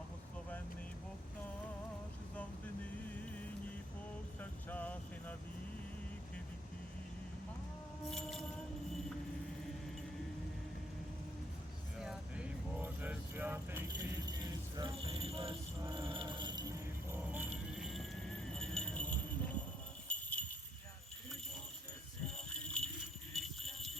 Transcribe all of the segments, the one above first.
Благословенний Бог наш, завжди нині, повсякчас і на віки віків.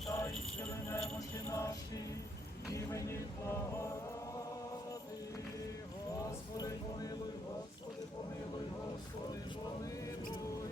Завітай, сили немощі наші, імені благоради. Господи, помилуй, Господи, помилуй, Господи, помилуй.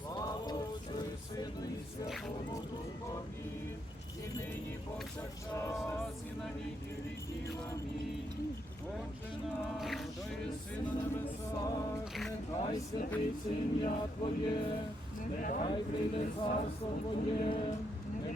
Слава Отцю Сину і Святому Духові, і нині повсякчас, і на віки віків. Амінь. Отче наш, що єси на небесах, нехай святиться ім'я Твоє, нехай прийде царство Твоє,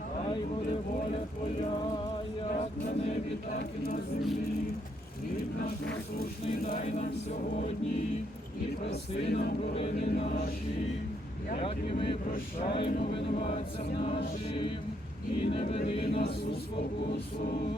нехай буде воля Твоя, як на небі, так і на землі. Хліб наш насущний дай нам сьогодні, і прости нам провини наші, як і ми прощаємо винуватцям нашим, і не веди нас у спокусу,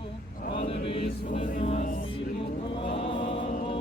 але визволи нас від лукавого.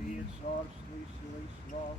І сила і слава,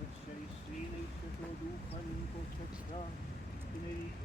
Отця і Сина і Духа, нині повсякчас, і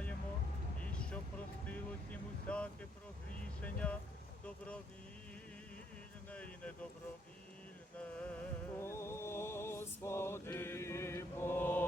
поминаємо, і що простилось їм усяке прогрішення добровільне і недобровільне. Господи, помилуй,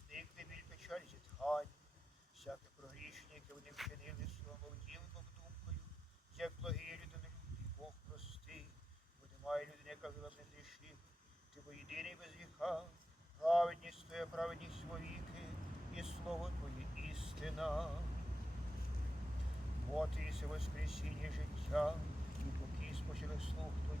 Вот і воскресіння життя, і поки спочили слух Твої,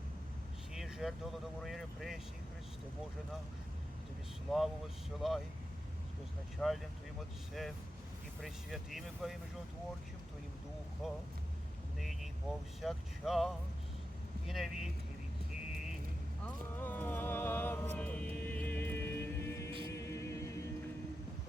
всі жертви голодомору і репресії, Христе Боже наш, Тобі славу воссилай, з безначальним Твоїм Отцем і пресвятим і благим животворчим Твоїм Духом, нині й повсякчас, і на віки віків.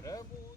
Премудрість,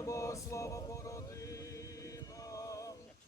безотіння Бога слава породила,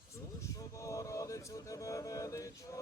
сушу Богородицю тебе величаємо.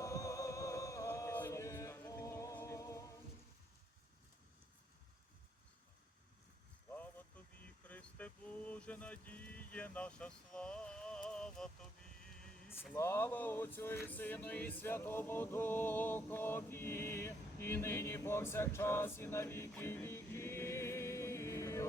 Слава тобі, Христе Боже, надіє наша слава тобі. Слава Отцю і Сину і Святому Духові, і нині повсякчас, і на віки віків.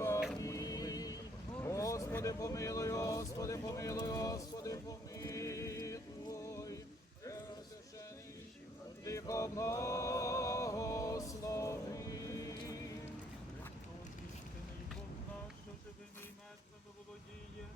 Амінь. Господи, помилуй, Господи, помилуй, Господи, помилуй. Преосвящений, Тихо благослови. Істинний Бог наш, що живими і мертвими володіє,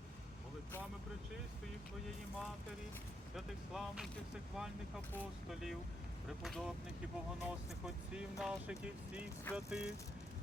молитвами пречистої Твоєї Матері, святих славних і всехвальних апостолів, преподобних і богоносних отців наших і всіх святих,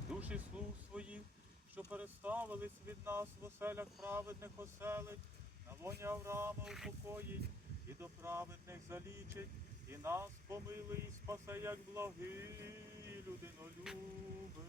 душі слуг своїх, що переставились від нас в оселях праведних оселить, на лоні Авраама упокоїть, і до праведних залічить, і нас помилуй і спасе, як благий людинолюбе.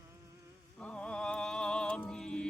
Амінь.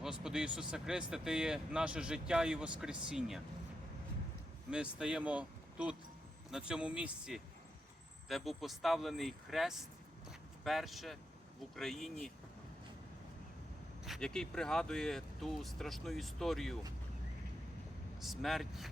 Господи Ісусе Христе, Ти є наше життя і Воскресіння. Ми стаємо тут, на цьому місці, де був поставлений хрест вперше в Україні, який пригадує ту страшну історію смерть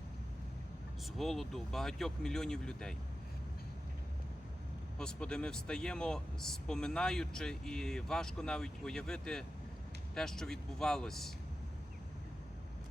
з голоду багатьох мільйонів людей. Господи, ми встаємо, споминаючи, і важко навіть уявити те, що відбувалось,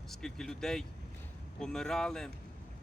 скільки людей помирали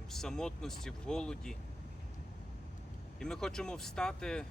в самотності, в голоді. І ми хочемо встати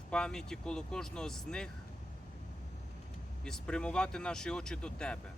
в пам'яті коло кожного з них і спрямувати наші очі до Тебе,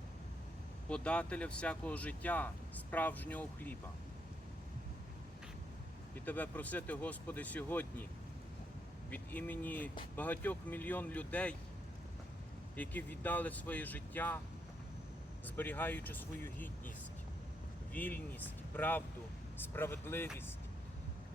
подателя всякого життя, справжнього хліба. І Тебе просити, Господи, сьогодні від імені багатьох мільйон людей які віддали своє життя, зберігаючи свою гідність, вільність, правду, справедливість,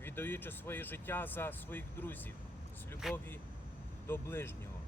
віддаючи своє життя за своїх друзів з любові до ближнього.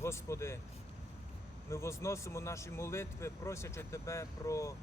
Господи, ми возносимо наші молитви, просячи Тебе про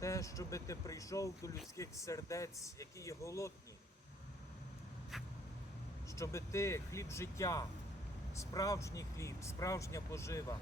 те, щоби Ти прийшов до людських сердець, які є голодні, щоби Ти, хліб життя, справжній хліб, справжня пожива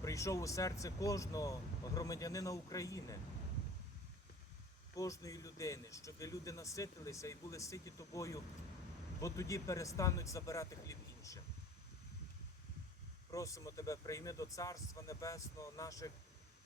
прийшов у серце кожного громадянина України, кожної людини, щоб люди наситилися і були ситі тобою, бо тоді перестануть забирати хліб іншим. Просимо тебе, прийми до Царства Небесного наших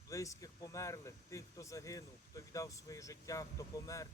близьких померлих, тих, хто загинув, хто віддав своє життя, хто помер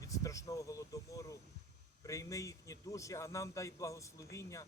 від страшного голодомору. Прийми їхні душі, а нам дай благословіння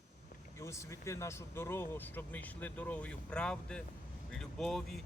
і освіти нашу дорогу, щоб ми йшли дорогою правди, любові,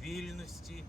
вільності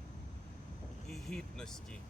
і гідності,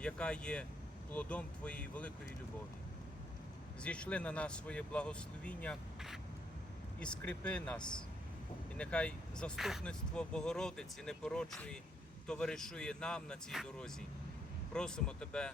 яка є плодом Твоєї великої любові. Зійшли на нас своє благословіння і скріпи нас, і нехай заступництво Богородиці непорочної товаришує нам на цій дорозі. Просимо Тебе,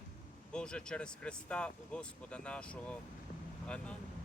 Боже, через Христа Господа нашого. Амінь.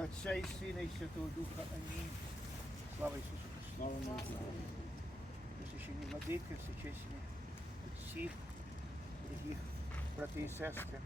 І Отця і Сина, і Святого Духа. Амінь. Слава Ісусу Христу. Священні владики, всечесні отці, дорогі брати і сестри.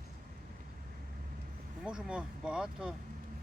Ми можемо багато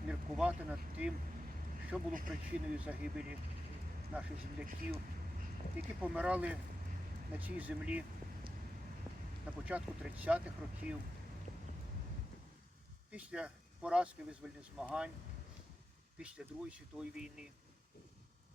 міркувати над тим, що було причиною загибелі наших земляків, які помирали на цій землі на початку 30-х років, після поразки визвольних змагань, після Другої світової війни.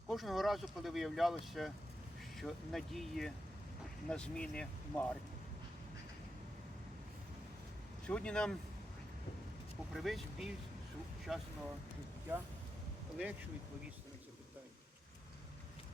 Кожного разу, коли виявлялося, що надії на зміни марні. Сьогодні нам, попри весь біль сучасного життя, легше відповісти на це питання.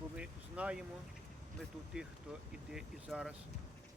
Бо ми знаємо мету тих, хто іде і зараз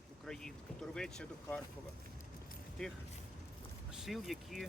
в Україну, хто рветься до Харкова, тих сил, які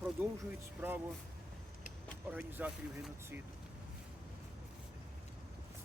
продовжують справу організаторів геноциду.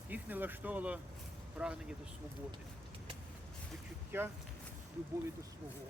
Їх не влаштовувало прагнення до свободи, відчуття любові до свого,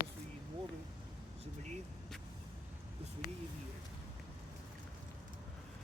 до своєї мови, землі, до своєї віри.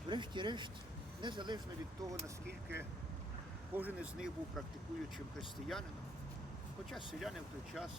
Врешті-решт, незалежно від того, наскільки кожен із них був практикуючим християнином, хоча селяни в той час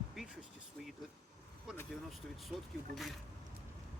в більшості своїй понад 90% були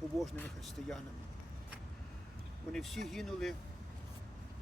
побожними християнами. Вони всі гинули,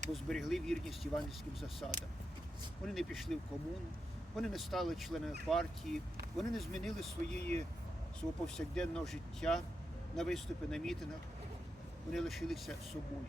бо зберегли вірність євангельським засадам. Вони не пішли в комуну, вони не стали членами партії, вони не змінили своєї, свого повсякденного життя на виступи на мітинах. Вони лишилися собою.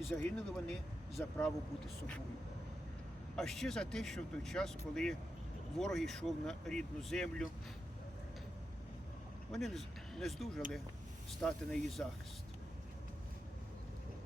І загинули вони за право бути собою. А ще за те, що в той час, коли ворог йшов на рідну землю, вони не не здужали стати на її захист.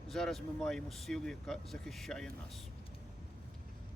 Зараз ми маємо силу, яка захищає нас.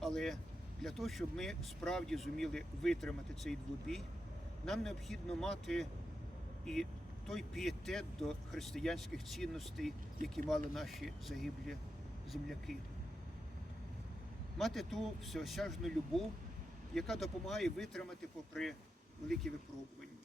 Але для того, щоб ми справді зуміли витримати цей двобій, нам необхідно мати і той пієтет до християнських цінностей, які мали наші загиблі земляки. Мати ту всеосяжну любов, яка допомагає витримати попри великі випробування,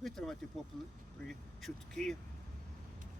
витримати попри чутки,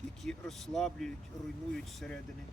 які розслаблюють, руйнують зсередини.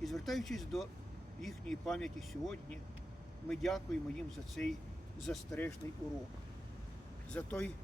І звертаючись до їхньої пам'яті сьогодні, ми дякуємо їм за цей застережний урок, за той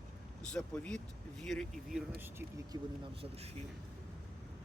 заповіт віри і вірності, які вони нам залишили.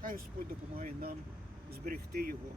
Хай Господь допомагає нам зберегти його,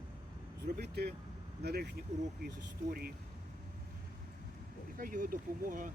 зробити належні уроки із історії. І хай його допомога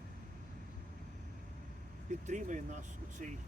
підтримає нас у цей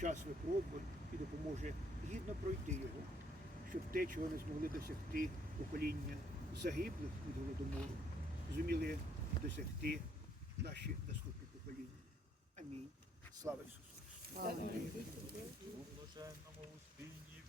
час випробувань і допоможе гідно пройти його, щоб те, чого не змогли досягти покоління загиблих від голодомору, зуміли досягти наші наступні покоління. Амінь. Слава Ісусу! У блаженному успінні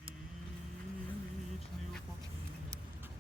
вічний упокій.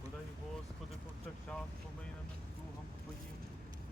Подай, Господи, повсякчас помий над слугам Твоїм,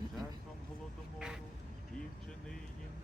жертвам голодомору і вчини їм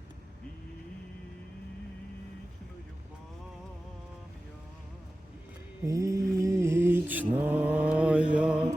вічною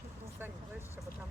Стань ближче, бо там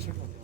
Ще ж